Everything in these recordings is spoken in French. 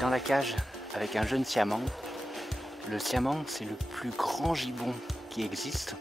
dans la cage avec un jeune siamang. Le siamang, c'est le plus grand gibbon qui existe.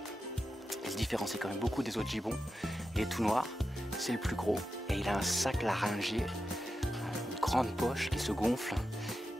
Il se différencie quand même beaucoup des autres gibbons. Il est tout noir, c'est le plus gros. Et il a un sac laryngé, une grande poche qui se gonfle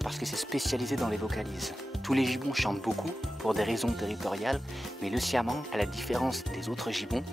parce que c'est spécialisé dans les vocalises. Tous les gibbons chantent beaucoup pour des raisons territoriales, mais le siamang, à la différence des autres gibbons,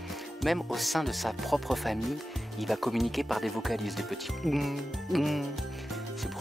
même au sein de sa propre famille, il va communiquer par des vocalises, des petits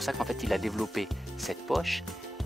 ça qu'en fait il a développé cette poche,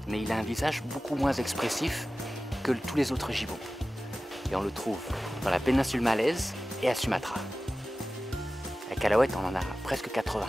mais il a un visage beaucoup moins expressif que tous les autres gibbons. Et on le trouve dans la péninsule malaise et à Sumatra. À Calawet, on en a presque 80.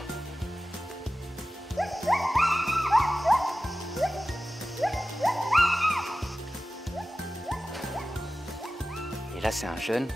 Et là, c'est un jeune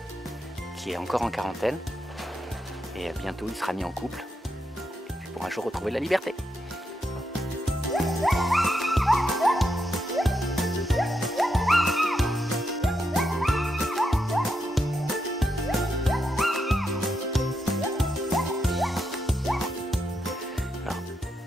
qui est encore en quarantaine. Et bientôt, il sera mis en couple. pour un jour retrouver la liberté.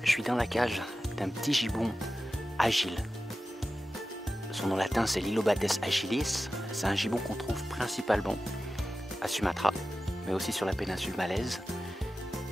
Je suis dans la cage d'un petit gibbon agile. Son nom latin c'est Lilobates agilis. C'est un gibbon qu'on trouve principalement à Sumatra, mais aussi sur la péninsule malaise.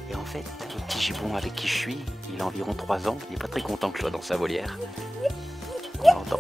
Et en fait, le petit gibbon avec qui je suis, il a environ 3 ans, il n'est pas très content que je sois dans sa volière. On l'entend.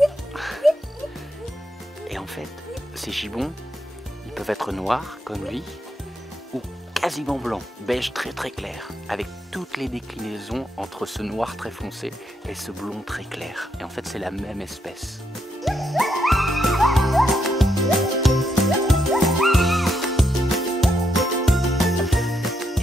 Et en fait, ces gibbons, ils peuvent être noirs comme lui, ou quasiment blancs, beige très très clair, avec toutes les déclinaisons entre ce noir très foncé et ce blond très clair. Et en fait, c'est la même espèce.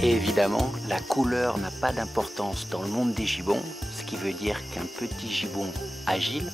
Évidemment, la couleur n'a pas d'importance dans le monde des gibbons, ce qui veut dire qu'un petit gibbon agile,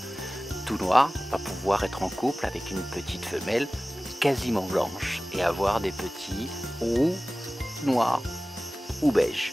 tout noir, va pouvoir être en couple avec une petite femelle quasiment blanche et avoir des petits ou noirs ou beige.